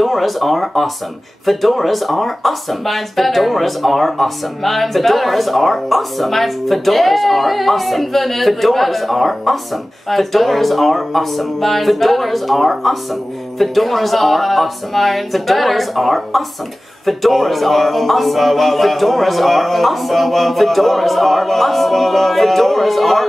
Fedoras are awesome. Fedoras are awesome. Mine's better. Fedoras are awesome. Mine's Fedoras better. are awesome. Mine's Fedoras are awesome. Fedoras better. are awesome. Mine's Fedoras better. are awesome. Mine's Fedoras better. are awesome. Fedoras are awesome. mine's Fedoras better. are awesome. Fedoras are awesome. Fedoras are awesome. Fedoras are awesome. Fedoras are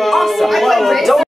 awesome.